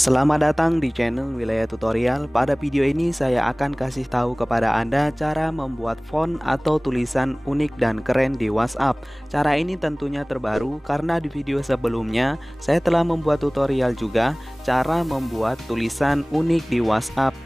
Selamat datang di channel Wilayah Tutorial. Pada video ini saya akan kasih tahu kepada Anda cara membuat font atau tulisan unik dan keren di WhatsApp. Cara ini tentunya terbaru karena di video sebelumnya saya telah membuat tutorial juga cara membuat tulisan unik di WhatsApp.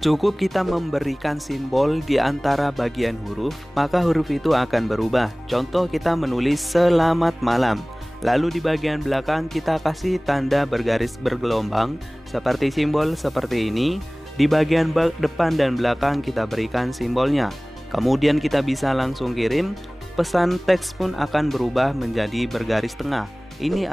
Cukup kita memberikan simbol di antara bagian huruf, maka huruf itu akan berubah. Contoh kita menulis selamat malam. Lalu di bagian belakang kita kasih tanda bergaris bergelombang seperti simbol seperti ini. Di bagian depan dan belakang kita berikan simbolnya. Kemudian kita bisa langsung kirim, pesan teks pun akan berubah menjadi bergaris tengah. Ini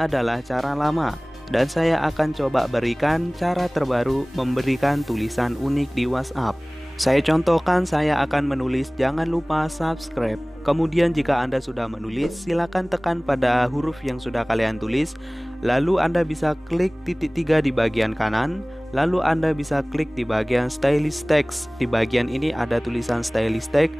adalah cara lama dan saya akan coba berikan cara terbaru memberikan tulisan unik di WhatsApp. Saya contohkan saya akan menulis jangan lupa subscribe. Kemudian jika Anda sudah menulis silakan tekan pada huruf yang sudah kalian tulis. Lalu Anda bisa klik titik tiga di bagian kanan. Lalu Anda bisa klik di bagian stylist text. Di bagian ini ada tulisan stylist text.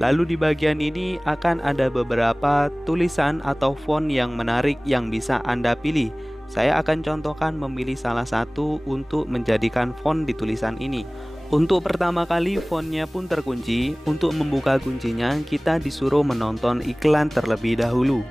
Lalu di bagian ini akan ada beberapa tulisan atau font yang menarik yang bisa Anda pilih. Saya akan contohkan memilih salah satu untuk menjadikan font di tulisan ini. Untuk pertama kali fontnya pun terkunci. Untuk membuka kuncinya, kita disuruh menonton iklan terlebih dahulu.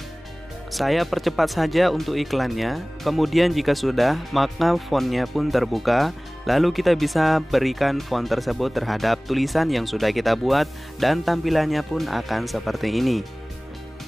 Saya percepat saja untuk iklannya. Kemudian jika sudah, maka fontnya pun terbuka. Lalu kita bisa berikan font tersebut terhadap tulisan yang sudah kita buat dan tampilannya pun akan seperti ini.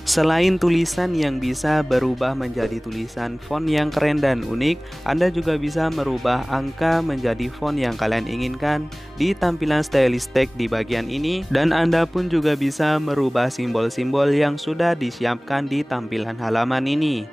Selain tulisan yang bisa berubah menjadi tulisan font yang keren dan unik, Anda juga bisa merubah angka menjadi font yang kalian inginkan di tampilan stylistic di bagian ini dan Anda pun juga bisa merubah simbol-simbol yang sudah disiapkan di tampilan halaman ini.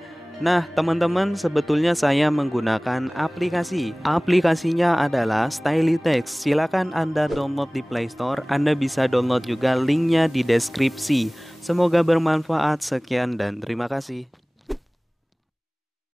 Nah, teman-teman, sebetulnya saya menggunakan aplikasi. Aplikasinya adalah Stylitext. Silakan Anda download di Play Store. Anda bisa download juga linknya di deskripsi. Semoga bermanfaat. Sekian dan terima kasih.